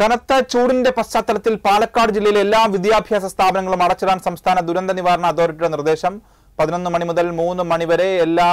കനത്ത ചൂടിന്റെ പശ്ചാത്തലത്തിൽ പാലക്കാട് ജില്ലയിലെ എല്ലാ വിദ്യാഭ്യാസ സ്ഥാപനങ്ങളും അടച്ചിടാൻ സംസ്ഥാന ദുരന്ത നിവാരണ അതോറിറ്റിയുടെ നിർദ്ദേശം. പതിനൊന്ന് മണി മുതൽ മൂന്ന് മണിവരെ എല്ലാ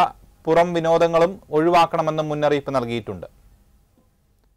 പുറം വിനോദങ്ങളും ഒഴിവാക്കണമെന്നും മുന്നറിയിപ്പ് നൽകിയിട്ടുണ്ട്.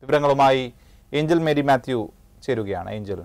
വിവരങ്ങളുമായി ഏഞ്ചൽ മേരി മാത്യു ചേരുകയാണ്. ഏഞ്ചൽ.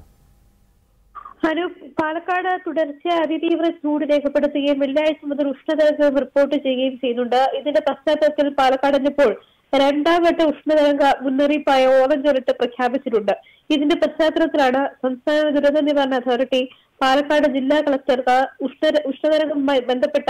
അനു പാലക്കാട് തുടർച്ചയായ അതിതീവ്ര ചൂട് രേഖപ്പെടുത്തുകയും വെള്ളിയാഴ്ച മുതൽ ഉഷ്ണതരംഗം റിപ്പോർട്ട് ചെയ്യുകയും ചെയ്യുന്നുണ്ട്. ഇതിന്റെ പശ്ചാത്തലത്തിൽ പാലക്കാടിന് ഇപ്പോൾ രണ്ടാം വട്ട ഉഷ്ണതരംഗ മുന്നറിയിപ്പായ ഓറഞ്ച് അലർട്ട് പ്രഖ്യാപിച്ചിട്ടുണ്ട്. ഇതിന്റെ പശ്ചാത്തലത്തിലാണ് സംസ്ഥാന ദുരന്ത നിവാരണ അതോറിറ്റി പാലക്കാട് ജില്ലാ കളക്ടർക്ക് ഉഷ്ണ ഉഷ്ണതരംഗവുമായി ബന്ധപ്പെട്ട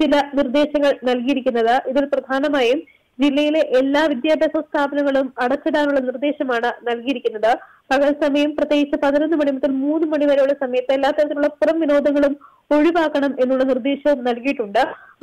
ചില നിർദ്ദേശങ്ങൾ നൽകിയിരിക്കുന്നത്. ഇതിൽ പ്രധാനമായും ജില്ലയിലെ എല്ലാ വിദ്യാഭ്യാസ സ്ഥാപനങ്ങളും അടച്ചിടാനുള്ള നിർദ്ദേശമാണ് നൽകിയിരിക്കുന്നത്. പകൽ സമയം പ്രത്യേകിച്ച് പതിനൊന്ന് മണി മുതൽ മൂന്ന് മണി വരെയുള്ള സമയത്ത് എല്ലാ തരത്തിലുള്ള പുറം വിനോദങ്ങളും ഒഴിവാക്കണം എന്നുള്ള നിർദ്ദേശവും നൽകിയിട്ടുണ്ട്.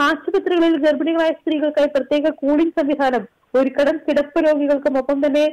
ആശുപത്രികളിൽ ഗർഭിണികളായ സ്ത്രീകൾക്കായി പ്രത്യേക കൂളിംഗ് സംവിധാനം ഒരുക്കണം കിടപ്പ് രോഗികൾക്കും ഒപ്പം തന്നെ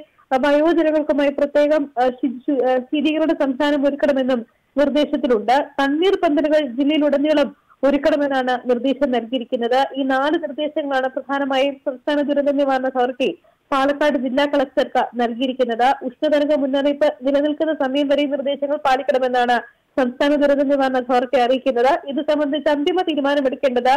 വയോജനങ്ങൾക്കുമായി പ്രത്യേകം സംസ്ഥാനം ശീതീകരണ സംവിധാനം ഒരുക്കണമെന്നും നിർദ്ദേശത്തിലുണ്ട്. തണ്ണീർ പന്തലുകൾ ജില്ലയിലുടനീളം ഒരുക്കണമെന്നാണ് നിർദ്ദേശം നൽകിയിരിക്കുന്നത്. ഈ നാല് നിർദ്ദേശങ്ങളാണ് പ്രധാനമായും സംസ്ഥാന ദുരന്ത നിവാരണ അതോറിറ്റി പാലക്കാട് ജില്ലാ കളക്ടർക്ക് നൽകിയിരിക്കുന്നത്. ഉഷ്ണതരംഗ മുന്നറിയിപ്പ് നിലനിൽക്കുന്ന സമയം വരെ നിർദ്ദേശങ്ങൾ പാലിക്കണമെന്നാണ് സംസ്ഥാന ദുരന്ത നിവാരണ അതോറിറ്റി അറിയിക്കുന്നത്. ഇത് സംബന്ധിച്ച് അന്തിമ തീരുമാനമെടുക്കേണ്ടത്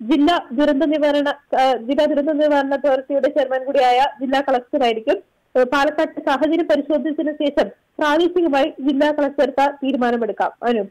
ജില്ലാ ദുരന്ത നിവാരണ ജില്ലാ ദുരന്ത നിവാരണ അതോറിറ്റിയുടെ ചെയർമാൻ കൂടിയായ ജില്ലാ കളക്ടറായിരിക്കും. പാലക്കാട്ട് സാഹചര്യം പരിശോധിച്ചതിനു ശേഷം പ്രാദേശികമായി ജില്ലാ കളക്ടർക്ക് തീരുമാനമെടുക്കാം. അനു.